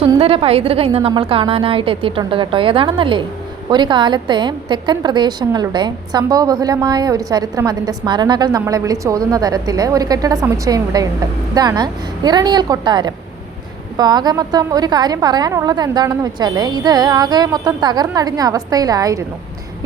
സുന്ദര പൈതൃകം ഇന്ന് നമ്മൾ കാണാനായിട്ട് എത്തിയിട്ടുണ്ട് കേട്ടോ. ഏതാണെന്നല്ലേ? ഒരു കാലത്തെ തെക്കൻ പ്രദേശങ്ങളുടെ സംഭവബഹുലമായ ഒരു ചരിത്രം അതിന്റെ സ്മരണകൾ നമ്മളെ വിളിച്ചോതുന്ന തരത്തിൽ ഒരു കെട്ടിട സമുച്ചയം ഇവിടെയുണ്ട്. ഇതാണ് ഇറണിയൽ കൊട്ടാരം. ഇപ്പോൾ ആകെ മൊത്തം ഒരു കാര്യം പറയാനുള്ളത് എന്താണെന്ന് വെച്ചാൽ ഇത് ആകെ മൊത്തം തകർന്നടിഞ്ഞ അവസ്ഥയിലായിരുന്നു.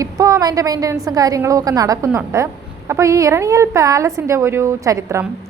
ഇപ്പോൾ അതിന്റെ മെയിന്റനൻസും കാര്യങ്ങളും ഒക്കെ നടക്കുന്നുണ്ട്. അപ്പോൾ ഈ ഇറണിയൽ പാലസിന്റെ ഒരു ചരിത്രം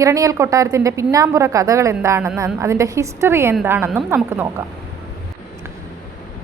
ഇറണിയൽ കൊട്ടാരത്തിന്റെ പിന്നാമ്പുറ കഥകൾ എന്താണെന്നും അതിന്റെ ഹിസ്റ്ററി എന്താണെന്നും നമുക്ക് നോക്കാം.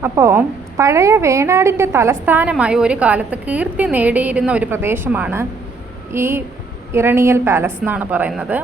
അപ്പോൾ പഴയ വേണാടിന്റെ തലസ്ഥാനമായി ഒരു കാലത്ത് കീർത്തി നേടിയിരുന്ന ഒരു പ്രദേശമാണ് ഈ ഇറണിയൽ പാലസ് എന്നാണ് പറയുന്നത്.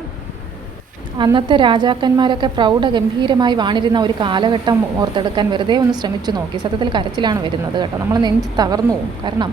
അന്നത്തെ രാജാക്കന്മാരൊക്കെ പ്രൗഢഗംഭീരമായി വാണിരുന്ന ഒരു കാലഘട്ടം ഓർത്തെടുക്കാൻ വെറുതെ ഒന്ന് ശ്രമിച്ചു നോക്കി. സത്യത്തിൽ കരച്ചിലാണ് വരുന്നത് കേട്ടോ. നമ്മൾ നെഞ്ച് തകർന്നു കാരണം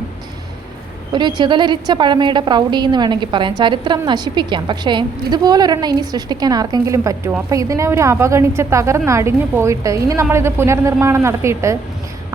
ഒരു ചിതലരിച്ച പഴമയുടെ പ്രൗഢി എന്ന് വേണമെങ്കിൽ പറയാം. ചരിത്രം നശിപ്പിക്കാം. പക്ഷേ ഇതുപോലൊരെണ്ണം ഇനി സൃഷ്ടിക്കാൻ ആർക്കെങ്കിലും പറ്റുമോ? അപ്പോൾ ഇതിനെ ഒരു അവഗണിച്ച് തകർന്നടിഞ്ഞു പോയിട്ട് ഇനി നമ്മളിത് പുനർനിർമ്മാണം നടത്തിയിട്ട്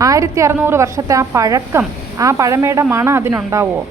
ആയിരത്തി അറുന്നൂറ് വർഷത്തെ ആ പഴക്കം ആ പഴമയുടെ മണം അതിനുണ്ടാവുമോ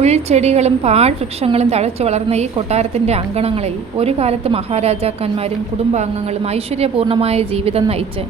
ഉൾച്ചെടികളും പാഴ്വൃക്ഷങ്ങളും തഴച്ചു വളർന്ന ഈ കൊട്ടാരത്തിന്റെ അങ്കണങ്ങളിൽ ഒരു കാലത്ത് മഹാരാജാക്കന്മാരും കുടുംബാംഗങ്ങളും ഐശ്വര്യപൂർണമായ ജീവിതം നയിച്ച്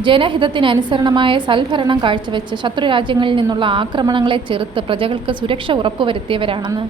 ജനഹിതത്തിനനുസരണമായ സൽഭരണം കാഴ്ചവെച്ച് ശത്രുരാജ്യങ്ങളിൽ നിന്നുള്ള ആക്രമണങ്ങളെ ചെറുത്ത് പ്രജകൾക്ക് സുരക്ഷ ഉറപ്പുവരുത്തിയവരാണെന്ന്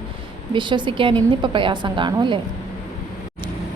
വിശ്വസിക്കാൻ ഇന്നിപ്പോൾ പ്രയാസം കാണും അല്ലേ?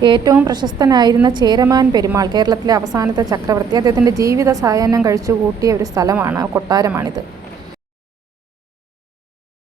ഏറ്റവും പ്രശസ്തനായിരുന്ന ചേരമാൻ പെരുമാൾ കേരളത്തിലെ അവസാനത്തെ ചക്രവർത്തി. അദ്ദേഹത്തിന്റെ ജീവിത സായാഹ്നം കഴിച്ചു കൂട്ടിയ ഒരു സ്ഥലമാണ് കൊട്ടാരമാണിത്.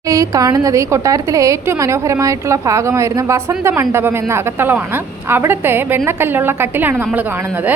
ഈ കാണുന്നത് ഈ കൊട്ടാരത്തിലെ ഏറ്റവും മനോഹരമായിട്ടുള്ള ഭാഗമായിരുന്ന വസന്ത മണ്ഡപം എന്ന അകത്തളമാണ്. അവിടുത്തെ വെണ്ണക്കല്ലുള്ള കട്ടിലാണ് നമ്മൾ കാണുന്നത്.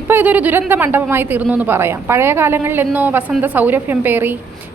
ഇപ്പോൾ ഇതൊരു ദുരന്ത മണ്ഡപമായി തീർന്നു എന്ന് പറയാം. പഴയ കാലങ്ങളിൽ എന്നോ വസന്ത സൗരഭ്യം പേറി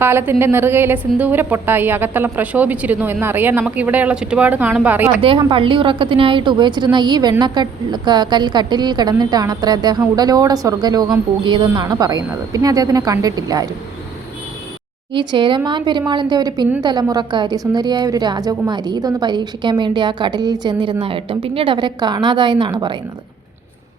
കാലത്തിന്റെ നെറുകയിലെ സിന്ദൂര പൊട്ടായി അകത്തളം പ്രശോഭിച്ചിരുന്നു എന്നറിയാൻ നമുക്ക് ഇവിടെയുള്ള ചുറ്റുപാട് കാണുമ്പോൾ അറിയാം. അദ്ദേഹം പള്ളി ഉറക്കത്തിനായിട്ട് ഉപയോഗിച്ചിരുന്ന ഈ വെണ്ണക്കൽ കട്ടിലിൽ കിടന്നിട്ടാണ് അത്ര അദ്ദേഹം ഉടലോടെ സ്വർഗലോകം പൂകിയതെന്നാണ് പറയുന്നത്. പിന്നെ അദ്ദേഹത്തിനെ കണ്ടിട്ടില്ല ആരും ഈ ചേരമാൻ പെരുമാളിന്റെ ഒരു പിൻതലമുറക്കാരി സുന്ദരിയായ ഒരു രാജകുമാരി ഇതൊന്ന് പരീക്ഷിക്കാൻ വേണ്ടി ആ കടലിൽ ചെന്നിരുന്നായിട്ടും പിന്നീട് അവരെ കാണാതായെന്നാണ് പറയുന്നത്.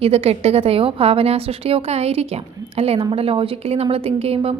ഇത് കെട്ടുകഥയോ ഭാവനാ സൃഷ്ടിയോ ഒക്കെ ആയിരിക്കാം. അല്ലേ? നമ്മുടെ ലോജിക്കലി നമ്മൾ തിങ്ക് ചെയ്യുമ്പം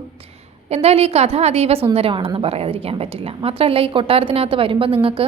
എന്തായാലും ഈ കഥ അതീവ സുന്ദരമാണെന്ന് പറയാതിരിക്കാൻ പറ്റില്ല. മാത്രമല്ല ഈ കൊട്ടാരത്തിനകത്ത് വരുമ്പോൾ നിങ്ങൾക്ക്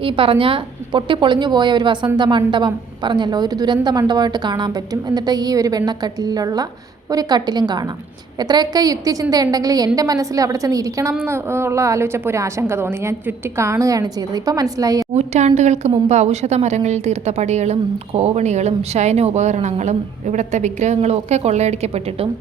ഈ പറഞ്ഞ പൊട്ടി പൊളിഞ്ഞു പോയ ഒരു വസന്ത മണ്ഡപം പറഞ്ഞല്ലോ ഒരു ദുരന്ത മണ്ഡപമായിട്ട് കാണാൻ പറ്റും. എന്നിട്ട് ഈ ഒരു വെണ്ണക്കട്ടിലുള്ള ഒരു കട്ടിലും കാണാം. എത്രയൊക്കെ യുക്തിചിന്ത ഉണ്ടെങ്കിൽ എന്റെ മനസ്സിൽ അവിടെ ചെന്ന് ഇരിക്കണം എന്ന് ഉള്ള ആലോചിച്ചപ്പോൾ ഒരു ആശങ്ക തോന്നി. ഞാൻ ചുറ്റി കാണുകയാണ് ചെയ്തത്. ഇപ്പം മനസ്സിലായി. നൂറ്റാണ്ടുകൾക്ക് മുമ്പ് ഔഷധ മരങ്ങളിൽ തീർത്ത പടികളും കോവണികളും ശയന ഉപകരണങ്ങളും ഇവിടുത്തെ വിഗ്രഹങ്ങളും ഒക്കെ കൊള്ളയടിക്കപ്പെട്ടിട്ടും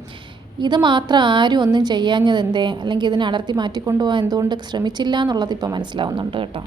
ഇത് മാത്രം ആരും ഒന്നും ചെയ്യാഞ്ഞതെന്തേ? അല്ലെങ്കിൽ ഇതിനെ അടർത്തി മാറ്റിക്കൊണ്ടുപോകാൻ എന്തുകൊണ്ട് ശ്രമിച്ചില്ല എന്നുള്ളത് ഇപ്പോൾ മനസ്സിലാവുന്നുണ്ട് കേട്ടോ.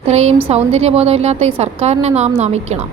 ഇത്രയും സൗന്ദര്യബോധമില്ലാത്ത ഈ സർക്കാരിനെ നാം നമിക്കണം.